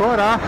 cora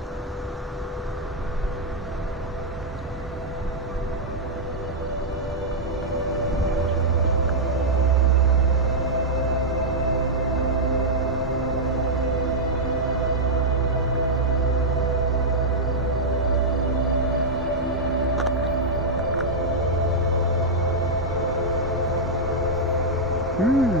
Mm.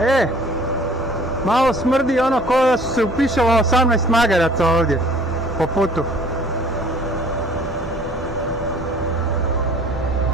E, malo smrdi ono ko da su se upišalo 18 magaraca ovdje po putu.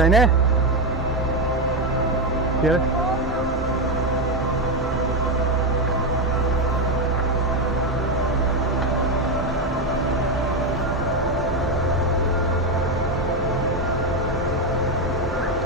Kaj ne? Je?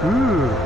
Ooh. Kukuc.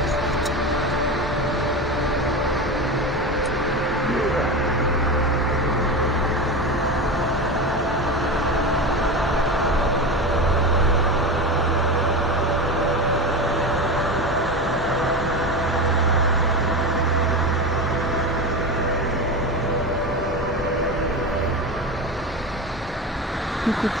купить.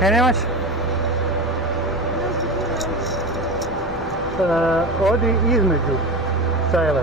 Kaj nemaš? E, odi između sajle.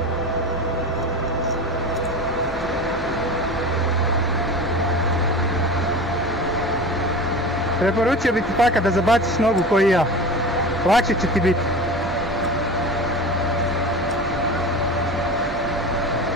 Preporučio bi ti fakat da zabaciš nogu koji ja. Lakše će ti biti.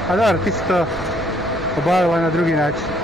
A dobro, ti si to obavila na drugi način.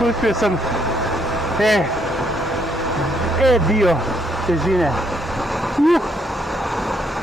Uspio sam e, e dio težine. Uh,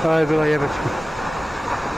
ovo je bilo jebačko.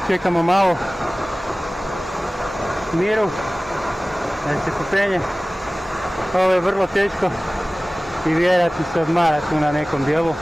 Čekamo malo miru, da se popenje. Ovo je vrlo teško i vjerojatno se odmara tu na nekom dijelu.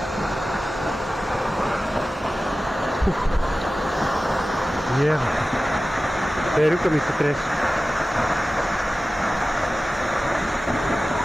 Jeba. E, ruka mi se trese.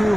Uh.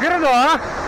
Grdo, a?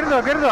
Grdo, grdo.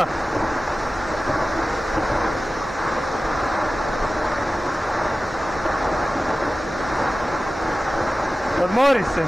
Odmori se.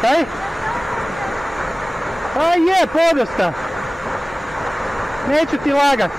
Kaj? A je, podosta. Neću ti lagat.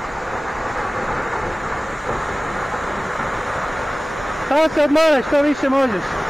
Samo se odmaraj što više možeš.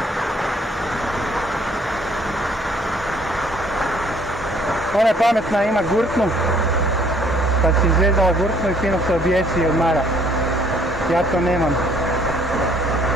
Ona je pametna, ima gurtnu. Pa si izvezala gurtnu i fino se objesi i odmara. Ja to nemam.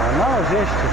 A malo žešće.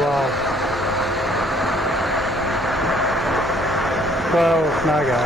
Wow. Je ovo snaga.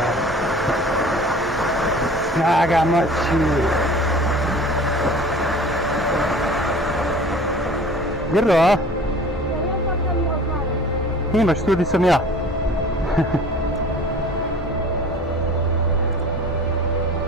Snaga moći. Grdo, a? Nimaš, tudi sem ja.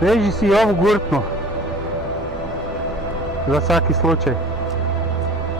Veži si jo gurtno. Za vsaki slučaj.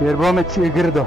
Jer bome će je grdo.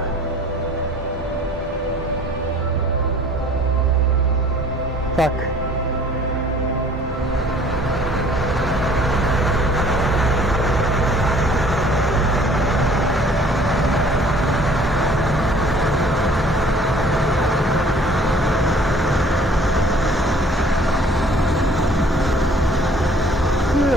Tak.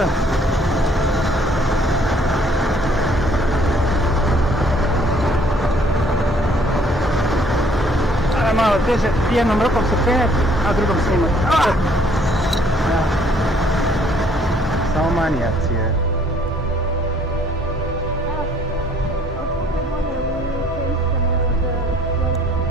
Yeah. Sada malo teže jednom rukom se penjati, a drugom snimati. Ah! Ja. Samo manijaci je.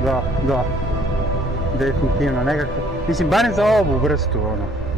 Da, da. Definitivno, nekako. Mislim, barem za ovu vrstu, ono.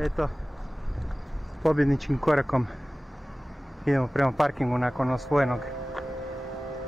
Eto, pobjedničkim korakom idemo prema parkingu nakon osvojenog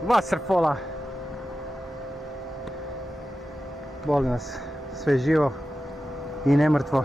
Wasserfalla. Boli nas sve živo i nemrtvo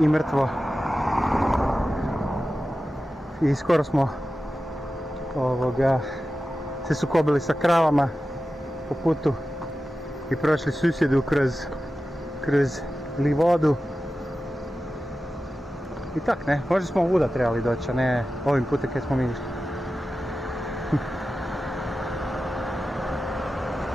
i mrtvo. I skoro smo ovoga, se sukobili sa kravama po putu i prošli susjedu kroz, kroz livodu. I tak ne, možda smo ovuda trebali doći, a ne ovim putem kad smo mi išli.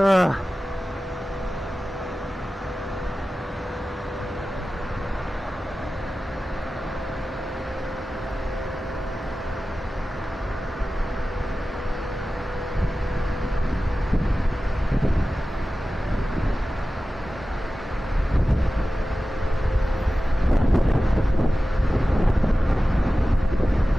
Ah.